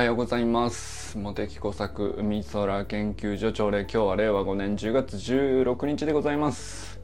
はようございます。茂木工作海空研究所朝礼今日は令和5年10月16日でございます。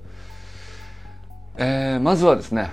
えー、まずはですね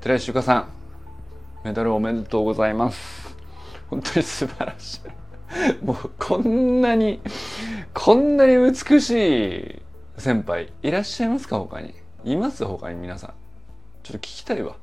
寺石ゆかさんメダルおめでとうございます。本当に素晴らしい。もうこんなにこんなに美しい先輩いらっしゃいますか他に？います？他に皆さん。ちょっと聞きたいわ。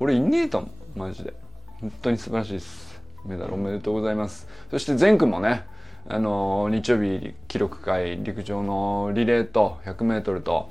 俺いねえと思うマジで。本当に素晴らしいです。メダルおめでとうございます。そして善くんもねあの日曜日記録会陸上のリレーと 100m と、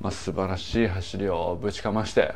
まあ、素晴らしい走りをぶちかまして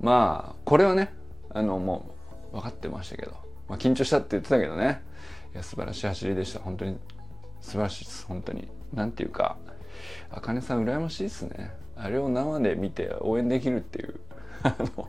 まあこれはねあのもう分かってましたけど、まあ、緊張したって言ってたけどねいや素晴らしい走りでした。本当に素晴らしいです。本当に。なんていうかあかねさん羨ましいですね。あれを生で見て応援できるっていう。あの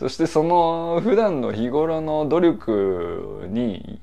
そしてその普段の日頃の努力に、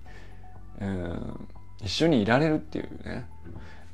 うん、一緒にいられるっていうね。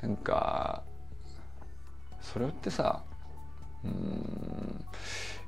なんかそれってさうん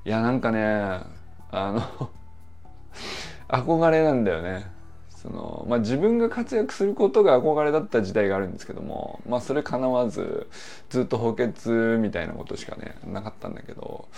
いやなんかねあの 憧れなんだよね。その、まあ、自分が活躍することが憧れだった時代があるんですけども、まあ、それかなわずずっと補欠みたいなことしかねなかったんだけど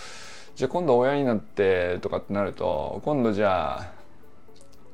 じゃあ今度親になってとかってなると今度じゃあ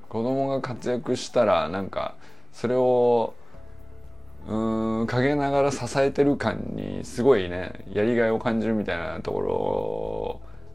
子供が活躍したらなんかそれをうん陰ながら支えてる感にすごいねやりがいを感じるみたいなとこ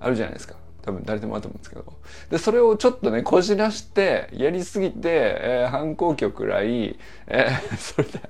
ろあるじゃないですか。多分誰でもあると思うんですけど。でそれをちょっとねこじらしてやりすぎて、えー、反抗期をくらい、えー、それで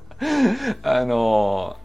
あの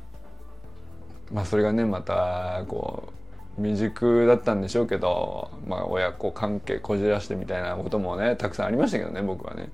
ー、まあそれがねまたこう未熟だったんでしょうけど、まあ、親子関係こじらしてみたいなこともねたくさんありましたけどね僕はね。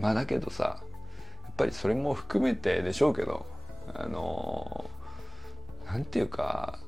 まあだけどさやっぱりそれも含めてでしょうけどあのなんていうか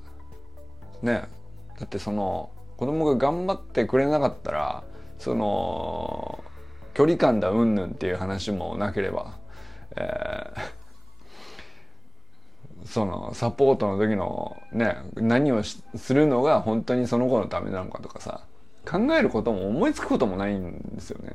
ねだってその子供が頑張ってくれなかったらその距離感だうんぬんっていう話もなければ、えーそのサポートの時のね何をするのが本当にその子のためなのかとかさ考えることも思いつくこともないんですよね。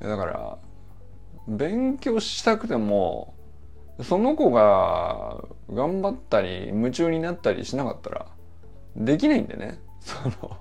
だから勉強したくてもその子が頑張ったり夢中になったりしなかったらできないんでね。その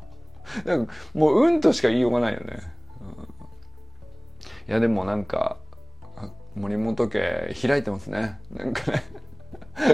なんかもううんとしか言いようがないよね、うん、いやでもなんか森本家開いてますね。なんかね。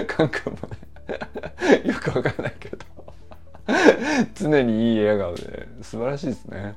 カン君もね。よくわかんないけど。常にいい笑顔で。素晴らしいですね。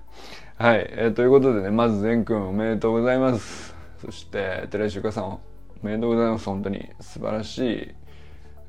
はい、えー、ということでねまず善くんおめでとうございます。そして寺石ゆかさんおめでとうございます。本当に素晴らしい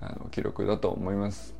あの記録だと思います。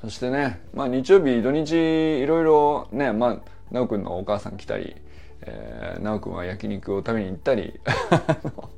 そしてねまあ日曜日土日いろいろねまあ奈くんのお母さん来たり、えー、奈くんは焼肉を食べに行ったり。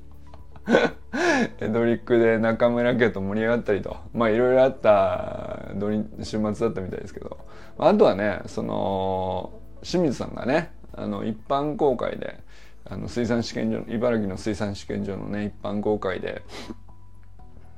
ドリックで中村家と盛り上がったりと。まあいろいろあった週末だったみたいですけど。あとはねその清水さんがねあの一般公開であの水産試験場茨城の水産試験場のね一般公開で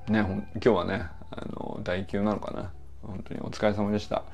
ね今日はねあの第9なのかな。本当にお疲れ様でした。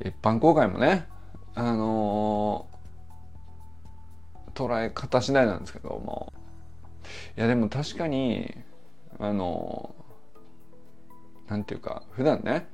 一般公開もねあの捉え方次第なんですけども。いやでも確かにあのなんていうか普段ね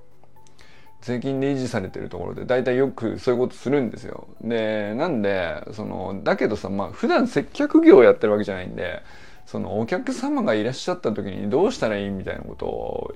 税金で維持されてるところで大体よくそういうことするんですよ。でなんでそのだけどさまあ普段接客業をやってるわけじゃないんでそのお客様がいらっしゃった時にどうしたらいいみたいなことを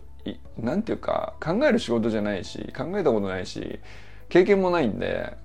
なんていうか考える仕事じゃないし考えたことないし経験もないんで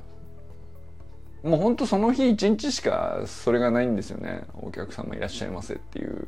もうほんとその日一日しかそれがないんですよね。お客様いらっしゃいませっていう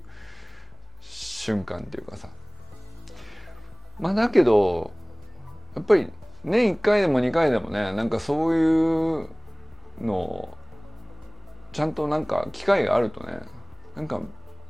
瞬間っていうかさ。まあだけどやっぱり年1回でも2回でもねなんかそういうのをちゃんとなんか機会があるとねなんか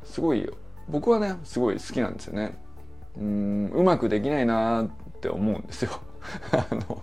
すごい僕はねすごい好きなんですよね。うんうまくできないなって思うんですよ。あの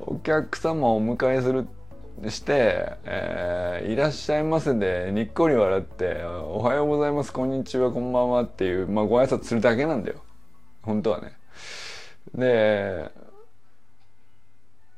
お客様をお迎えするってして、えー、いらっしゃいませでにっこり笑って「おはようございますこんにちはこんばんは」っていう、まあ、ご挨拶するだけなんだよ本当はね。で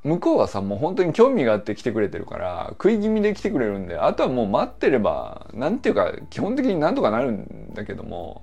向こうはさもう本当に興味があって来てくれてるから食い気味で来てくれるんであとはもう待ってればなんていうか基本的になんとかなるんだけども、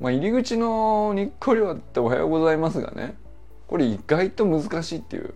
まあ、入り口のにっこりはっておはようございますがねこれ意外と難しいっていう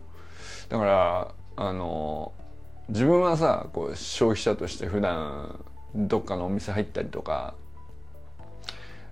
だからあの自分はさこう消費者として普段どっかのお店入ったりとか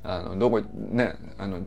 あのどこねあの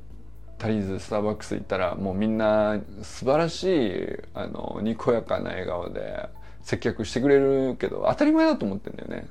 タリーズスターバックス行ったらもうみんな素晴らしいあのにこやかな笑顔で接客してくれるけど当たり前だと思ってんだよね。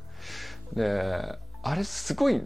であれすごい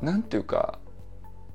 なんていうか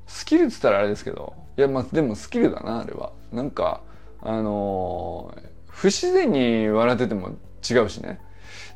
スキルっつったらあれですけどいやまあでもスキルだなあれは。なんかあの不自然に笑ってても違うしね。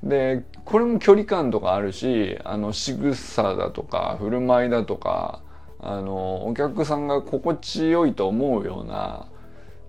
でこれも距離感とかあるしあの仕草だとか振る舞いだとかあのお客さんが心地よいと思うような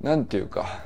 何て言うか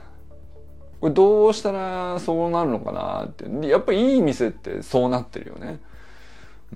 これどうしたらそうなるのかなってやっぱりいい店ってそうなってるよね。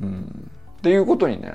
うん、っていうことにね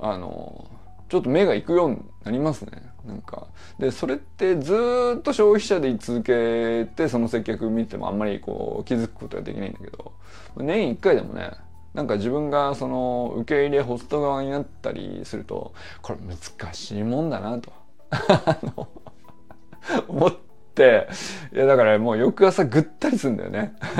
あのちょっと目が行くようになりますね。なんか。で、それってずっと消費者で居続けて、その接客見てもあんまりこう気づくことができないんだけど、年一回でもね、なんか自分がその受け入れホスト側になったりすると、これ難しいもんだなと。思って、いやだからもう翌朝ぐったりするんだよね。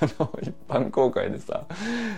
一般公開でさ、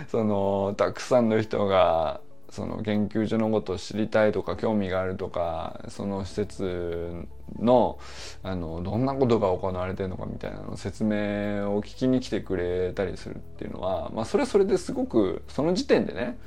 その、たくさんの人がその研究所のことを知りたいとか興味があるとかその施設のあのどんなことが行われてるのかみたいなの説明を聞きに来てくれたりするっていうのは、まあ、それはそれですごくその時点でね、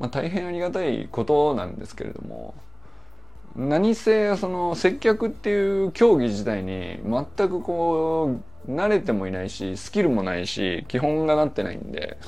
まあ、大変ありがたいことなんですけれども何せその接客っていう競技自体に全くこう慣れてもいないしスキルもないし基本がなってないんで。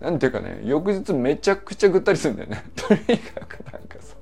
なんていうかね、翌日めちゃくちゃぐったりするんだよね。とにかくなんかさ。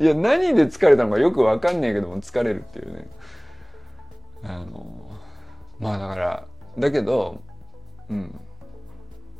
いや、何で疲れたのかよくわかんねえけども疲れるっていうね。あの、まあだから、だけど、うん。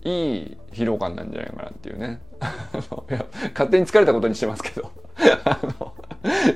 いい疲労感なんじゃないかなっていうね。いや勝手に疲れたことにしてますけど。あの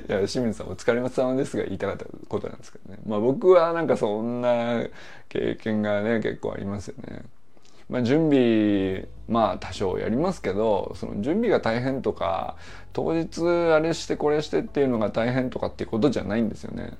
いや清水さんお疲れ様ですが言いたかったことなんですけどね。まあ僕はなんかそんな経験がね結構ありますよね。まあ、準備まあ多少やりますけどその準備が大変とか当日あれしてこれしてっていうのが大変とかっていうことじゃないんですよね。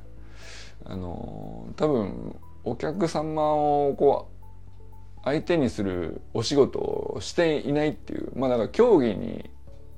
あの多分お客様をこう相手にするお仕事をしていないっていうまあだから競技に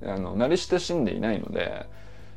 あの慣れ親しんでいないので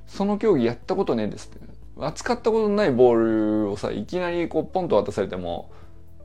その競技やったことねえですって扱ったことないボールをさいきなりこうポンと渡されても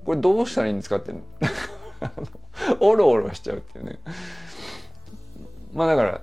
これどうしたらいいんですかっておろおろしちゃうっていうね。まあだから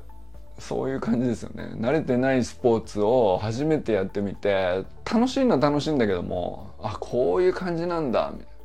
そういう感じですよね。慣れてないスポーツを初めてやってみて楽しいのは楽しいんだけどもあこういう感じなんだ。みたいな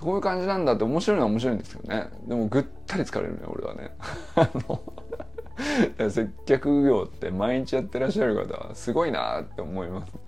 こういう感じなんだって面白いのは面白いんですけどね。でもぐったり疲れるね俺はね。あの接客業って毎日やってらっしゃる方はすごいなって思いますね。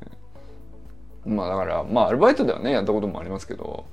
まあだからまあアルバイトではねやったこともありますけど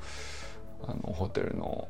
あのホテルの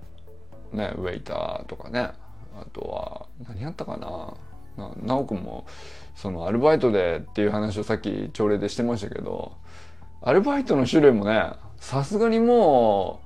ねウェイターとかね。あとは何やったかな。なおくんもそのアルバイトでっていう話をさっき朝礼でしてましたけどアルバイトの種類もねさすがにも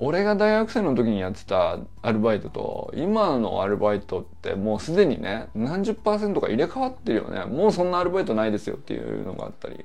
う俺が大学生の時にやってたアルバイトと今のアルバイトってもうすでにね何十パーセントか入れ替わってるよね。もうそんなアルバイトないですよっていうのがあったり、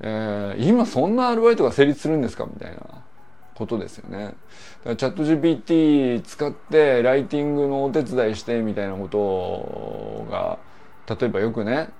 えー、今そんなアルバイトが成立するんですかみたいな。ことですよね。チャット GPT 使ってライティングのお手伝いしてみたいなことが例えばよくね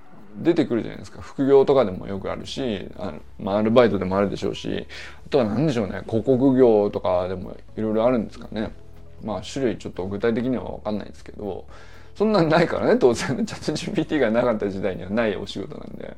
出てくるじゃないですか。副業とかでもよくあるしあまあ、アルバイトでもあるでしょうしあとは何でしょうね。広告業とかでもいろいろあるんですかね。まあ種類ちょっと具体的には分かんないですけどそんなんないからね当然チャット GPT がなかった時代にはないお仕事なんで。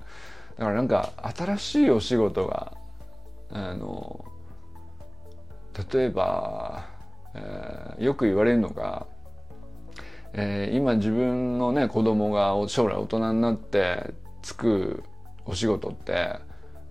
だからなんか新しいお仕事があの例えば、えー、よく言われるのが、えー、今自分のね子供が将来大人になってつくお仕事って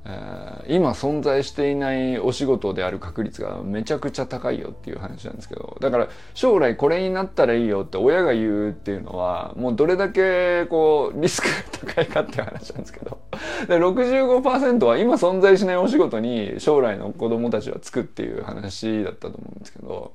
え、今存在していないお仕事である確率がめちゃくちゃ高いよっていう話なんですけどだから将来これになったらいいよって親が言うっていうのはもうどれだけこうリスクが高いかっていう話なんですけど で65%は今存在しないお仕事に将来の子供たちはつくっていう話だったと思うんですけど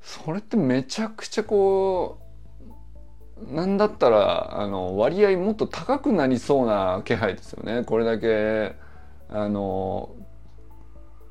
それってめちゃくちゃこうなんだったらあの割合もっと高くなりそうな気配ですよね。これだけあの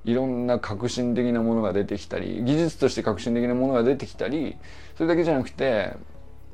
いろんな革新的なものが出てきたり技術として革新的なものが出てきたりそれだけじゃなくて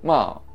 まあ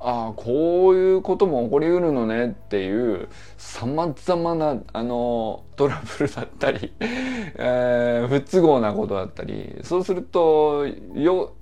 ああこういうことも起こりうるのねっていうさまざまなあのトラブルだったり、えー、不都合なことだったりそうするとよ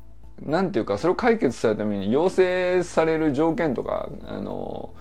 なんていうかそれを解決するために要請される条件とかあの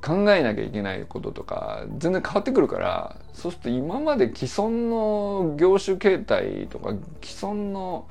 考えなきゃいけないこととか全然変わってくるからそうすると今まで既存の業種形態とか既存の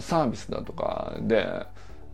サービスだとかで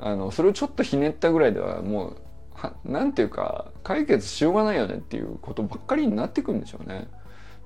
あのそれをちょっとひねったぐらいではもうはなんていうか解決しようがないよねっていうことばっかりになってくるんでしょうね。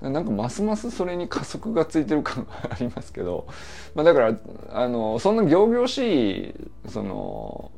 なんかますますそれに加速がついてる感がありますけど、まあ、だからあのそんな仰々しいその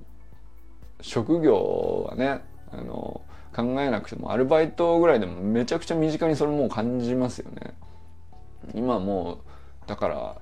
職業はねあの考えなくてもアルバイトぐらいでもめちゃくちゃ身近にそれもう感じますよね。今もうだから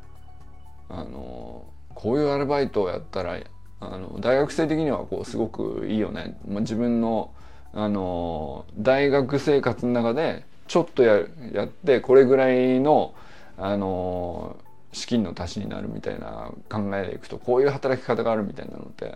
あのこういうアルバイトをやったらあの大学生的にはこうすごくいいよね、まあ、自分のあの大学生活の中でちょっとややってこれぐらいのあの資金の足しになるみたいな考えでいくとこういう働き方があるみたいなのって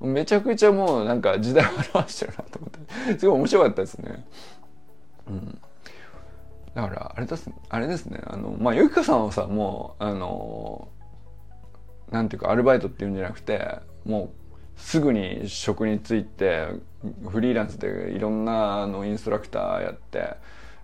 めちゃくちゃもうなんか時代を表してるなと思って。すごい面白かったですね。うん、だからあれですあれですね。あのまあゆきかさんはさもうあのなんていうかアルバイトっていうんじゃなくてもうすぐに職に就いてフリーランスでいろんなあのインストラクターやって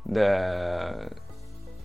で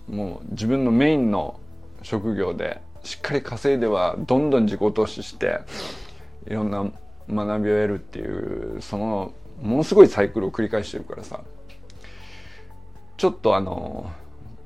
もう自分のメインの職業でしっかり稼いではどんどん自己投資していろんな学びを得るっていうそのものすごいサイクルを繰り返してるからさ。ちょっとあの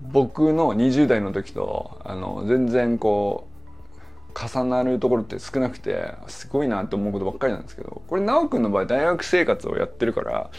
僕の20代の時とあの全然こう重なるところって少なくてすごいなって思うことばっかりなんですけどこれ奈くんの場合大学生活をやってるから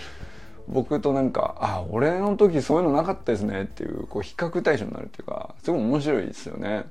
僕となんかあ俺の時そういうのなかったですねっていうこう比較対象になるっていうかすごい面白いですよね。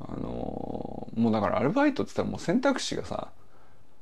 あのもうだからアルバイトって言ったらもう選択肢がさ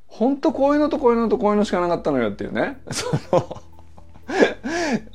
ほんとこういうのとこういうのとこういうのしかなかったのよっていうね。その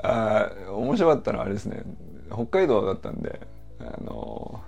あ面白かったのはあれですね。北海道だったんであの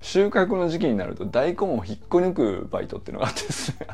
収穫の時期になると大根を引っこ抜くバイトっていうのがあってですね。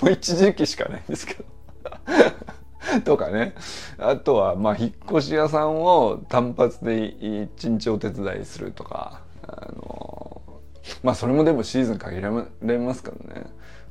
もう一時期しかないんですけど。とかね。あとはまあ引っ越し屋さんを単発で一日お手伝いするとかあのまあそれもでもシーズン限られますからね。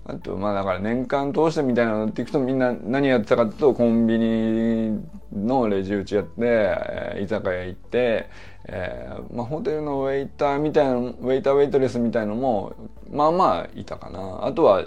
あとまあだから年間通してみたいなのっていくとみんな何やってたかっていうとコンビニのレジ打ちやって、え居酒屋行ってえー、まあ、ホテルのウェイターみたいなウェイターウェイトレスみたいのもまあまあいたかな。あとは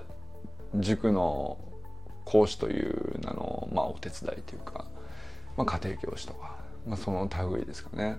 塾の講師という名の、まあ、お手伝いというか、まあ、家庭教師とか、まあ、その類ですかね。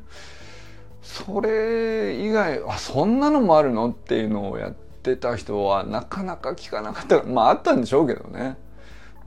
それ以外あそんなのもあるのっていうのをやってた人はなかなか聞かなかった。まああったんでしょうけどね、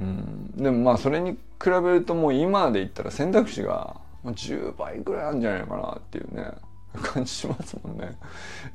うん、でもまあそれに比べるともう今で言ったら選択肢が10倍ぐらいあるんじゃないかなっていうね感じしますもんね。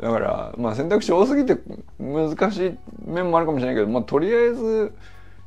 だからまあ選択肢多すぎて難しい面もあるかもしれないけどまあとりあえず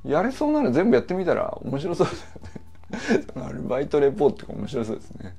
やれそうなら全部やってみたら面白そうですよね。アルバイトレポートが面白そうですね。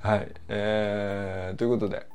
はい。えー、ということで、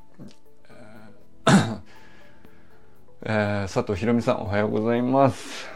えー、佐藤ひろみさんおはようございます。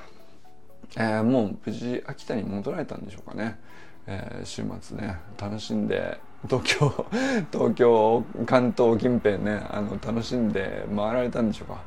えー、もう無事秋田に戻られたんでしょうかね。えー、週末ね楽しんで東京 東京関東近辺ねあの楽しんで回られたんでしょうか、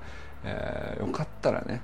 えー、よかったらね。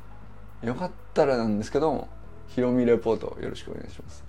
よかったらなんですけどヒロミレポートよろしくお願いします。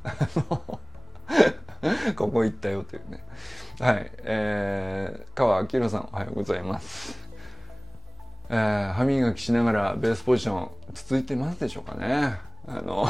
ここ行ったよというね。はい。えー、川明宏さんおはようございます。えー、歯磨きしながらベースポジション続いてますでしょうかね。あの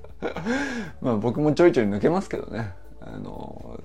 まあ僕もちょいちょい抜けますけどね。あの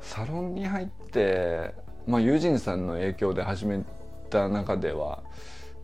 サロンに入ってまあ友人さんの影響で始めた中では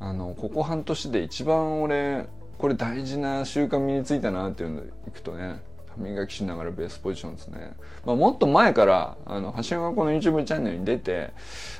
あのここ半年で一番俺これ大事な習慣身についたなっていうのでいくとね歯磨きしながらベースポジションですね、まあ、もっと前からあの橋の学校の YouTube チャンネルに出て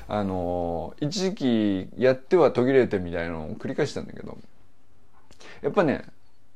あの一時期やっては途切れてみたいなのを繰り返したんだけどやっぱね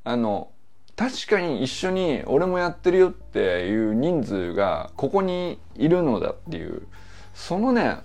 あの確かに一緒に俺もやってるよっていう人数がここにいるのだっていうそのね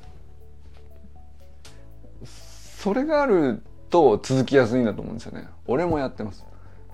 それがあると続きやすいんだと思うんですよね。俺もやってます。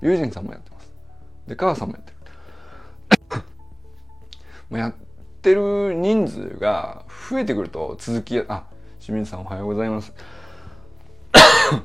友人さんもやってます。で母さんもやってる。もうやってる人数が増えてくると続きあ清水さんおはようございます。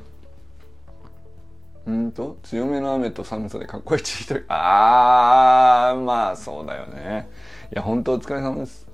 うんと強めの雨と寒さでかっこいい一人あーまあそうだよね。いや本当お疲れ様です。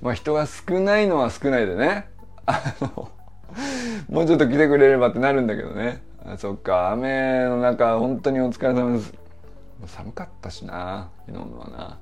まあ人が少ないのは少ないでね。あのもうちょっと来てくれればってなるんだけどね。あそっか雨の中本当にお疲れ様です。寒かったしな昨日のはな。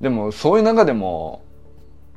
でもそういう中でも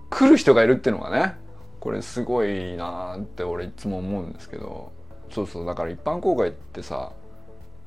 来る人がいるっていうのがねこれすごいなって俺いつも思うんですけど。そうそうだから一般公開ってさ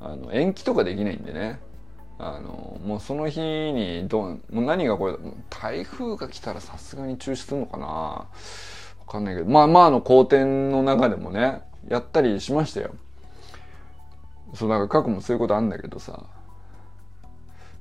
あの延期とかできないんでね。あのもうその日にどもう何がこれ台風が来たらさすがに中止するのかな。わかんないけど。まあまああの好天の中でもねやったりしましたよ。そうだから過去もそういうことあんだけどさ。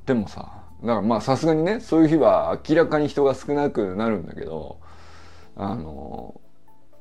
でもさだからまあさすがにねそういう日は明らかに人が少なくなるんだけどあの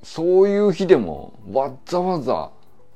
そういう日でもわざわざ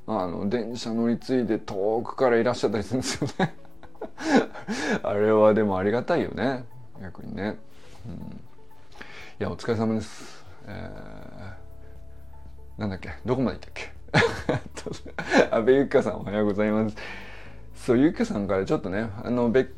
あの電車乗り継いで遠くからいらっしゃったりするんですよね。あれはでもありがたいよね。逆にね、うん、いやお疲れ様です。えー、なんだっけ？どこまで行ったっけ？安倍ゆきかさんおはようございます。そうゆきかさんからちょっとねあのべ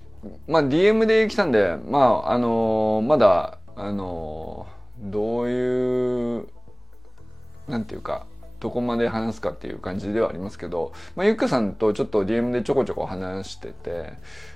まあ DM で来たんでまああのー、まだあのー、どういうなんていうかどこまで話すかっていう感じではありますけど、まあ、ゆっかさんとちょっと DM でちょこちょこ話してて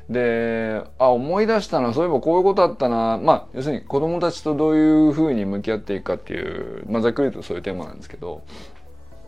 であ思い出したなそういえばこういうことあったなまあ要するに子供たちとどういうふうに向き合っていくかっていう、まあ、ざっくり言うとそういうテーマなんですけど。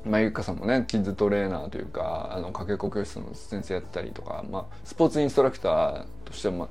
まあ、ゆっかさんもねキッズトレーナーというかあのかけっこ教室の先生やったりとか、まあ、スポーツインストラクターとしても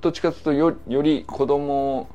どっちかというとよより子供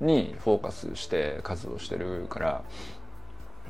にフォーカスして活動してるから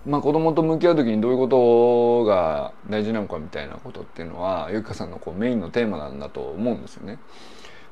まあ、子供と向き合う時にどういうことが大事なのかみたいなことっていうのはゆきかさんのこうメインのテーマなんだと思うんですよね。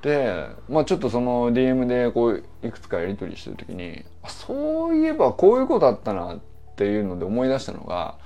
で、まあ、ちょっとその DM でこういくつかやり取りしてる時にあそういえばこういうことあったなっていうので思い出したのが、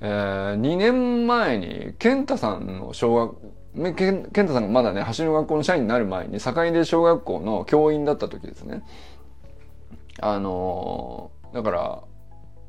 えー、2年前に健太さんの小学健太さんがまだね橋の学校の社員になる前に境出小学校の教員だった時ですね。あのー、だから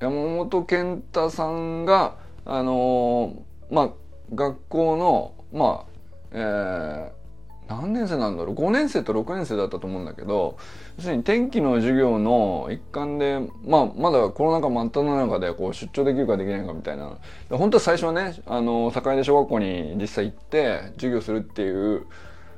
山本健太さんがあのー、まあ学校のまあえー、何年生なんだろう5年生と6年生だったと思うんだけど要するに天気の授業の一環で、まあ、まだコロナ禍真っ只中でこう出張できるかできないかみたいな。本当は最初はねあの境出小学校に実際行って授業するっていう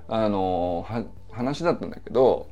あの話だったんだけど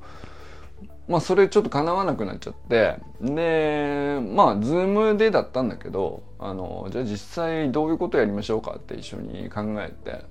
まあそれちょっと叶わなくなっちゃって。でまあズームでだったんだけどあのじゃあ実際どういうことやりましょうかって一緒に考えて。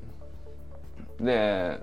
で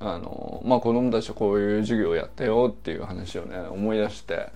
あのまあ子供たちとこういう授業をやってよっていう話をね思い出して。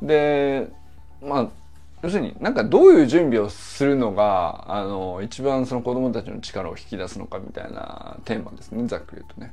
でまあ要するになんかどういう準備をするのがあの一番その子供たちの力を引き出すのかみたいなテーマですねざっくり言うとね。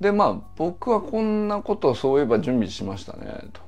でまあ僕はこんなことをそういえば準備しましたねと。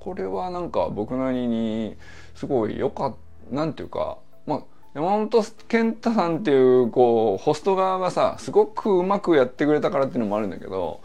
これはなんか僕なりにすごいよかったなんていうかまあ山本健太さんっていうこうホスト側がさすごくうまくやってくれたからっていうのもあるんだけど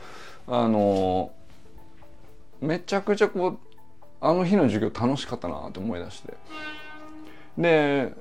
あのめちゃくちゃこうあの日の授業楽しかったなと思い出してで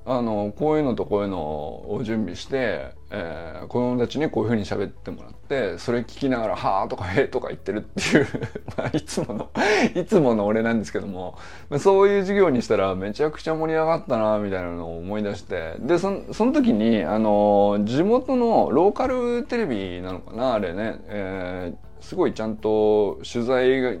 あのこういうのとこういうのを準備して、えー、子供たちにこういうふうに喋ってもらってそれ聞きながら「はあ」とか「へえ」とか言ってるっていう まあいつものいつもの俺なんですけどもそういう授業にしたらめちゃくちゃ盛り上がったなみたいなのを思い出してでそその時にあの地元のローカルテレビなのかなあれね、えー、すごいちゃんと取材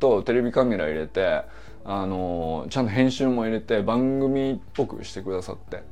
とテレビカメラ入れて。あのちゃんと編集も入れて番組っぽくしてくださって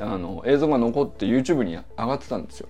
あの映像が残って YouTube に上がってたんですよ。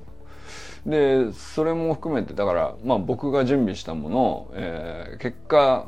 でそれも含めてだから、まあ、僕が準備したものを、えー、結果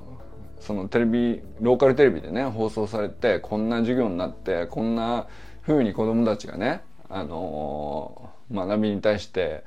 そのテレビローカルテレビでね放送されてこんな授業になってこんな風に子どもたちがね、あのー、学びに対して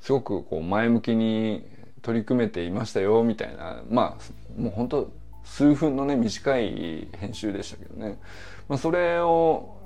すごくこう前向きに取り組めていましたよみたいなまあもう本当数分のね短い編集でしたけどね、まあ、それを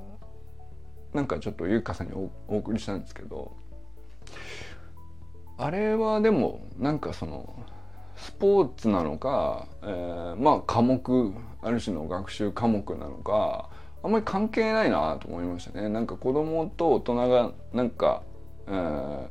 なんかちょっと優香さんにお送りしたんですけどあれはでもなんかそのスポーツなのか、えー、まあ科目ある種の学習科目なのかあんまり関係ないなと思いましたね。なんか子供と大人がなんか、えー、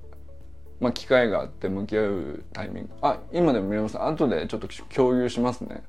まあ、機会があって向き合うタイミング。あ今でも見れます。後でちょっと共有しますね。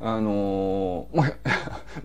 あのー、まあ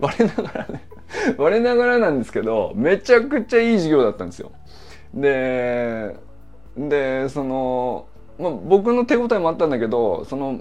我ながらね 我ながらなんですけどめちゃくちゃいい授業だったんですよ。ででその、まあ、僕の手応えもあったんだけどその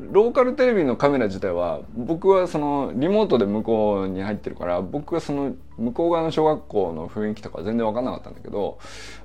ローカルテレビのカメラ自体は僕はそのリモートで向こうに入ってるから僕はその向こう側の小学校の雰囲気とか全然分かんなかったんだけど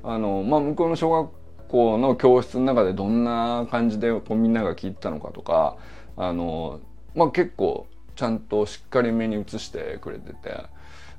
あの、まあ、向こうの小学校の教室の中でどんな感じでこうみんなが聞いてたのかとかあの、まあ、結構ちゃんとしっかりめに映してくれてて。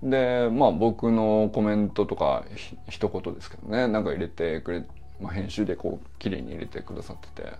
でまあ僕のコメントとか一言ですけどねなんか入れてくれ、まあ、編集でこう綺麗に入れてくださってて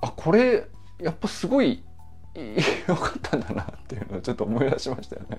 あこれやっぱすごい良かったんだなっていうのをちょっと思い出しましたよね。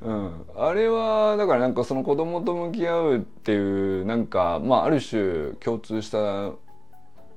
うん、あれはだからなんかその子供と向き合うっていうなんかまあある種共通した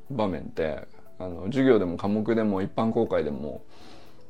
場面ってあの授業でも科目でも一般公開でも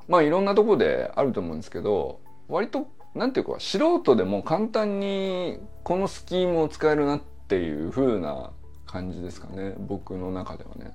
まあいろんなとこであると思うんですけど割となんていうか素人でも簡単にこのスキームを使えるなっていう風な感じですかね僕の中ではね。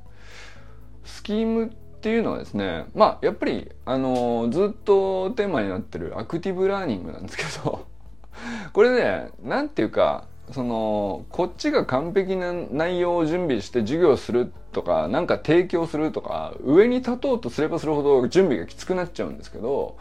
スキームっていうのはですねまあやっぱりあのずっとテーマになってるアクティブラーニングなんですけど これね何ていうかそのこっちが完璧な内容を準備して授業するとか何か提供するとか上に立とうとすればするほど準備がきつくなっちゃうんですけど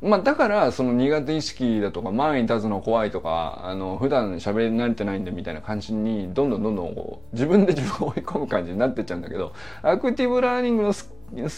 まあだからその苦手意識だとか前に立つの怖いとかあの普段喋り慣れてないんでみたいな感じにどんどんどんどんこう自分で自分を追い込む感じになってっちゃうんだけどアクティブラーニングのス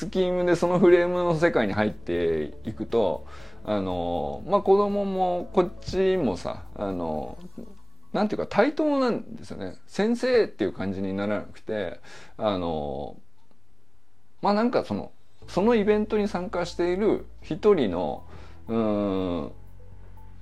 キームでそのフレームの世界に入っていくとあのまあ子供もこっちもさあのなんていうか対等なんですよね。先生っていう感じにならなくてあのまあなんかそのそのイベントに参加している一人のうん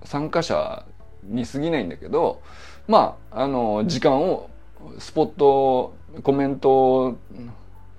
参加者に過ぎないんだけどまああの時間をスポットコメント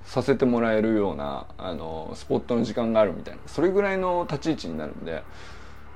させてもらえるようなあのスポットの時間があるみたいなそれぐらいの立ち位置になるんで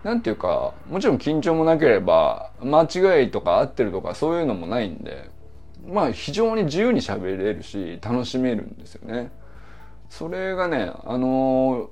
なんていうかもちろん緊張もなければ間違いとか合ってるとかそういうのもないんでまあ非常に自由に喋れるし楽しめるんですよね。それがねあの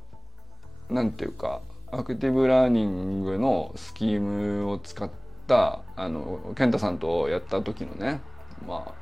なんていうかアクティブラーニングのスキームを使ったあの健太さんとやった時のねま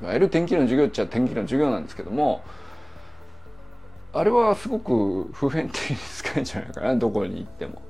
あいわゆる天気の授業っちゃ天気の授業なんですけどもあれはすごく普遍的に使えるんじゃないかなどこに行っても。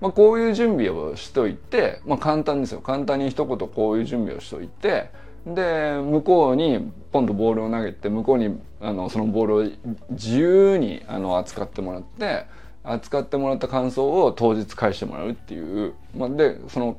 まあ、こういう準備をしといて、まあ、簡単ですよ簡単に一言こういう準備をしといてで向こうにポンとボールを投げて向こうにあのそのボールを自由にあの扱ってもらって扱ってもらった感想を当日返してもらうっていう、まあ、でその、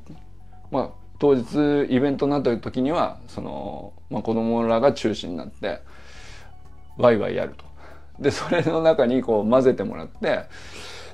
まあ、当日イベントになった時にはその、まあ、子供らが中心になってワイワイやると。でそれの中にこう混ぜてもらって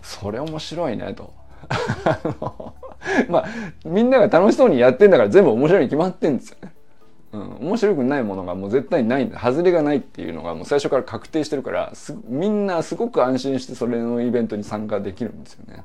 それ面白いねと。まあみんなが楽しそうにやってんだから全部面白いに決まってんですよね。うん、面白くないものがもう絶対ない外れがないっていうのがもう最初から確定してるからみんなすごく安心してそれのイベントに参加できるんですよね。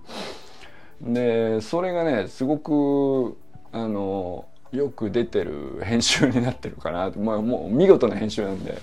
でそれがねすごくあのよく出てる編集になってるかなまあ、もう見事な編集なんで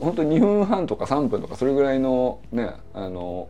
本当に2分半とか3分とかそれぐらいのねあの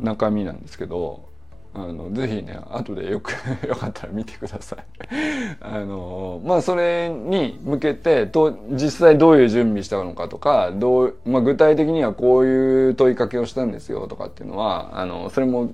中身なんですけどあのぜひね後でよく よかったら見てください。あのまあそれに向けてと実際どういう準備したのかとかどう、まあ、具体的にはこういう問いかけをしたんですよとかっていうのはあのそれも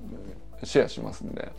シェアしますんで。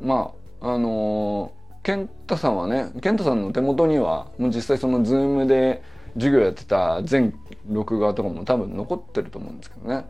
まああの健太さんはね健太さんの手元にはもう実際そのズームで授業やってた全録画とかも多分残ってると思うんですけどね。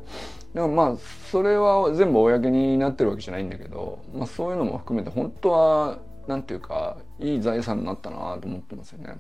でもまあそれは全部公になってるわけじゃないんだけど、まあ、そういうのも含めて本当はなんていうかいい財産になったなと思ってますよね。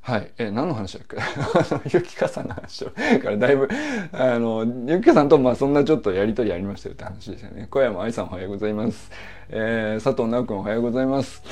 はい。え、何の話だっけ？ゆきかさんの話だ からだいぶ、あの、ゆきかさんとまあそんなちょっとやりとりありましたよって話でしたね。小山愛さんおはようございます。えー、佐藤直君おはようございます。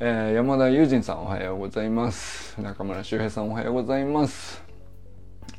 えー、山田友人さんおはようございます。中村修平さんおはようございます。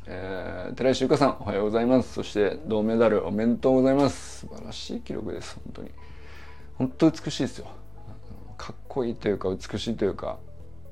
えー、寺石ゆかさんおはようございます。そして銅メダルおめでとうございます。素晴らしい記録です。本当に。本当美しいですよ。かっこいいというか美しいというか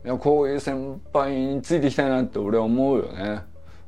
いやこういう先輩についていきたいなって俺は思うよね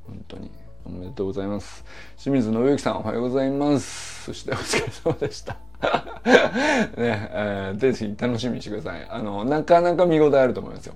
本当におめでとうございます清水信之さんおはようございますそしてお疲れ様でした ねえー、ぜひ楽しみにしてくださいあのなかなか見応えあると思いますよ、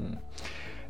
うん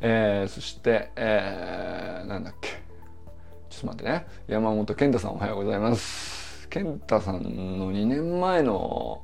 えー、そして、えー、なんだっけ。ちょっと待ってね。山本健太さんおはようございます。健太さんの2年前の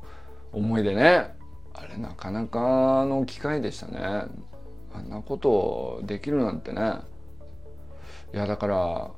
思い出ね。あれなかなかの機会でしたね。あんなことできるなんてね。いやだから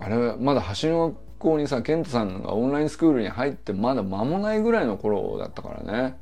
あれまだ橋の学校にさ健太さんがオンラインスクールに入ってまだ間もないぐらいの頃だったからね。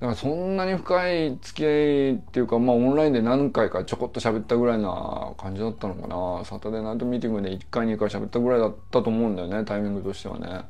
だからそんなに深い付き合いっていうかまあオンラインで何回かちょこっと喋ったぐらいな感じだったのかな。サタデーナイトミーティングで1回2回喋ったぐらいだったと思うんだよねタイミングとしてはね。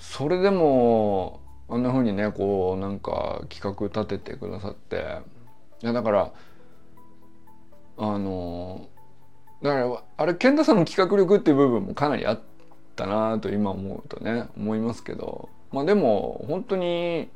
それでもあんな風にねこうなんか企画立ててくださって。いやだからあのだからあれ健太さんの企画力っていう部分もかなりあったなと今思うとね思いますけど。まあでも本当に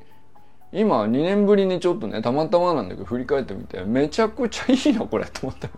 今2年ぶりにちょっとねたまたまなんだけど振り返ってみてめちゃくちゃいいなこれと思った。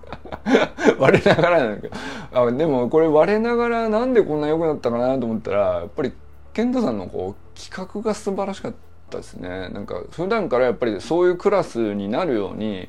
割れながらなんだけど。あでもこれ割れながらなんでこんな良くなったかなと思ったらやっぱり健太さんのこう企画が素晴らしかったですね。なんか普段からやっぱりそういうクラスになるように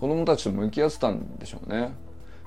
子供たちと向き合ってたんでしょうね。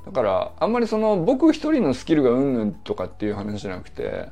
だからあんまりその僕一人のスキルがうんぬんとかっていう話じゃなくて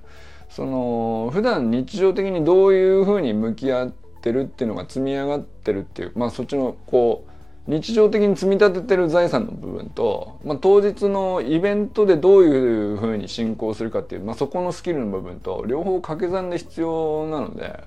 その普段日常的にどういうふうに向き合っててるっていうのが積み上がってるっていうまあそっちのこう日常的に積み立ててる財産の部分と、まあ、当日のイベントでどういうふうに進行するかっていう、まあ、そこのスキルの部分と両方掛け算で必要なので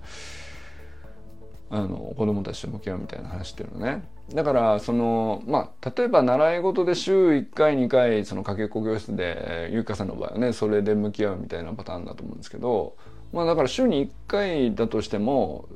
あの子供たちと向き合うみたいな話っていうのね。だからそのまあ例えば習い事で週1回2回そのかけっこ教室でゆうかさんの場合はねそれで向き合うみたいなパターンだと思うんですけどまあだから週に1回だとしても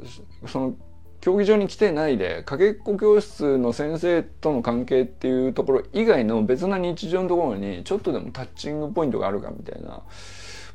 その競技場に来てないでかけっこ教室の先生との関係っていうところ以外の別な日常のところにちょっとでもタッチングポイントがあるかみたいな、ま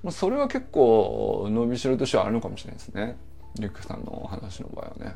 あ、それは結構伸びしろとしてはあるのかもしれないですねゆっかさんの話の場合はね。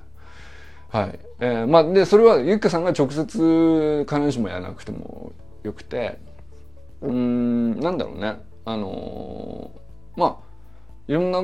はい。えー、まあでそれはゆっかさんが直接必ずしもやらなくてもよくてうんなんだろうねあのー、まあいろんな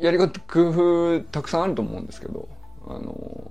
やり方工夫たくさんあると思うんですけどあの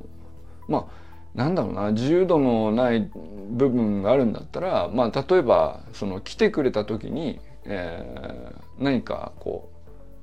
まあなんだろうな自由度のない部分があるんだったら、まあ、例えばその来てくれた時に、えー、何かこ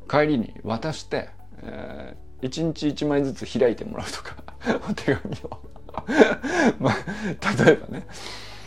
う帰りに渡して、えー、1日1枚ずつ開いてもらうとか お手紙を。まあ例えばね。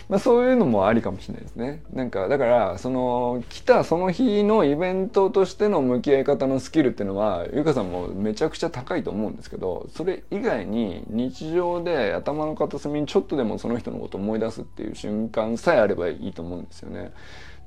まあ、そういうのもありかもしれないですね。なんかだからその来たその日のイベントとしての向き合い方のスキルっていうのはゆかさんもめちゃくちゃ高いと思うんですけどそれ以外に日常で頭の片隅にちょっとでもその人のことを思い出すっていう瞬間さえあればいいと思うんですよね。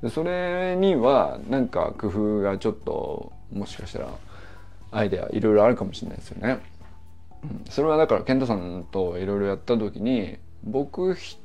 でそれにはなんか工夫がちょっともしかしたらアイデアいろいろあるかもしれないですよね。うん、それはだから健太さんといろいろやった時に僕一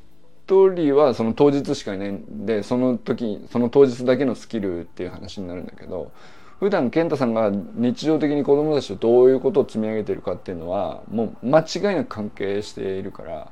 人はその当日しかいないんでその時その当日だけのスキルっていう話になるんだけど普普段健太さんが日常的に子供たちとどういうことを積み上げてるかっていうのはもう間違いなく関係しているから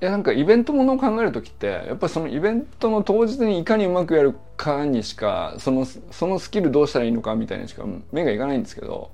いやなんかイベントものを考える時ってやっぱりそのイベントの当日にいかにうまくやるかにしかそのそのスキルどうしたらいいのかみたいにしか目がいかないんですけど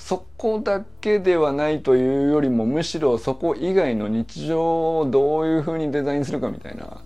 そこだけではないというよりもむしろそこ以外の日常をどういうふうにデザインするかみたいな。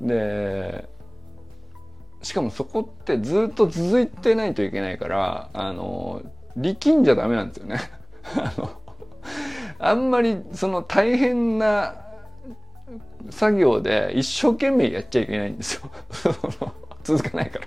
でしかもそこってずっと続いてないといけないからあの力んじゃダメなんですよね。あのあんまりその大変な作業で一生懸命やっちゃいけないんですよ 続かないから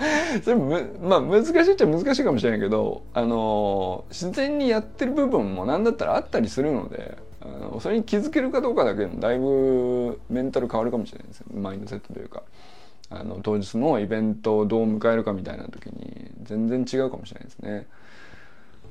それむまあ難しいっちゃ難しいかもしれないけどあの自然にやってる部分も何だったらあったりするのであのそれに気づけるかどうかだけでもだいぶメンタル変わるかもしれないですよマインドセットというかあの当日のイベントをどう迎えるかみたいな時に全然違うかもしれないですね。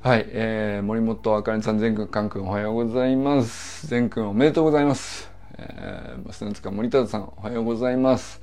はい、えー、森本あかねさん、全くん、かんくん、おはようございます。全くん、おめでとうございます。えー、砂塚森田さん、おはようございます。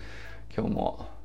今日も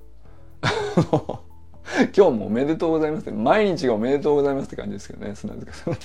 今日もおめでとうございます。毎日がおめでとうございますって感じですけどね、砂塚さん。い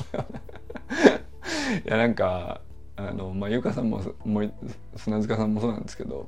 や、なんか、あの、まあ、ゆかさんも、も砂塚さんもそうなんですけど、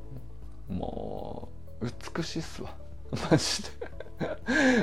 もう、美しいっすわ。マジで。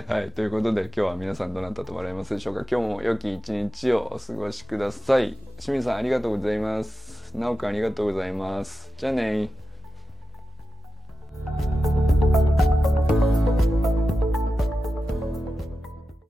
はい、ということで今日は皆さんどなたと笑いますでしょうか今日も良き一日をお過ごしください清水さんありがとうございますなおくんありがとうございますじゃあね